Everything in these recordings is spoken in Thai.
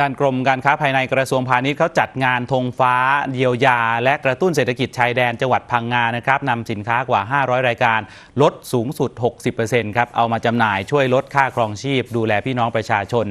ด้านกรมการค้าภายในกระทรวงพาณิชย์เขาจัดงานธงฟ้าเยียวยา และกระตุ้นเศรษฐกิจชายแดนจังหวัดพังงานะครับนำสินค้ากว่า 500 รายการลดสูงสุด 60%ครับเอามาจำหน่ายช่วยลดค่าครองชีพ ดูแลพี่น้องประชาชน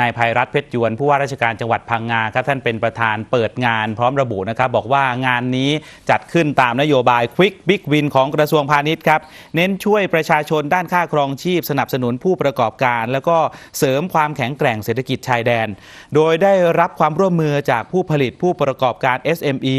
นายภัยรัฐเพชรยวนผู้ว่าราชการจังหวัดพังงาครับท่านเป็นประธานเปิดงานพร้อมระบุนะครับบอกว่างานนี้จัดขึ้นตามนโยบาย Quick Big Win ของกระทรวงพาณิชย์ครับเน้นช่วยประชาชนด้านค่าครองชีพ สนับสนุนผู้ประกอบการ แล้วก็เสริมความแข็งแกร่งเศรษฐกิจชายแดนโดยได้รับความร่วมมือจากผู้ผลิตผู้ประกอบการ SME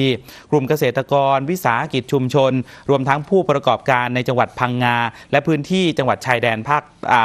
กลุ่มเกษตรกร วิสาหกิจชุมชน รวมทั้งผู้ประกอบการในจังหวัดพังงา และพื้นที่จังหวัดชายแดนภาค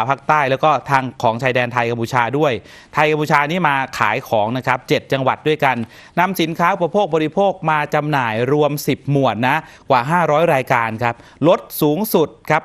ภาคใต้ แล้วก็ทางของชายแดนไทยกัมพูชาด้วย ไทยกัมพูชานี่มาขายของนะครับ7จังหวัดด้วยกันนำสินค้าอุปโภคบริโภคมาจำหน่ายรวม 10 หมวดนะกว่า 500 รายการครับลดสูงสุดครับ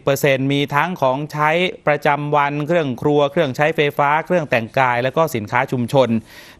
60%มีทั้งของใช้ประจำวันเครื่องครัว เครื่องใช้ไฟฟ้า เครื่องแต่งกาย แล้วก็สินค้าชุมมชน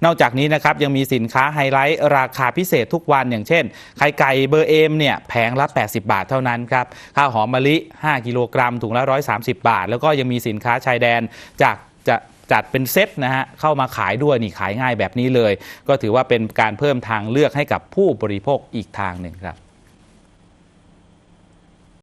นอกจากนี้นะครับยังมีสินค้าไฮไลท์ราคาพิเศษทุกวันอย่างเช่น ไข่ไก่เบอร์เอมเนี่ยแผงละ 80 บาทเท่านั้นครับข้าวหอมมะลิ 5 กิโลกรัมถุงละ 130 บาท แล้วก็ยังมีสินค้าชายแดนจากจะจัดเป็นเซตนะฮะเข้ามาขายด้วยนี่ขายง่ายแบบนี้เลย ก็ถือว่าเป็นการเพิ่มทางเลือกให้กับผู้บริโภคอีกทางหนึ่งครับ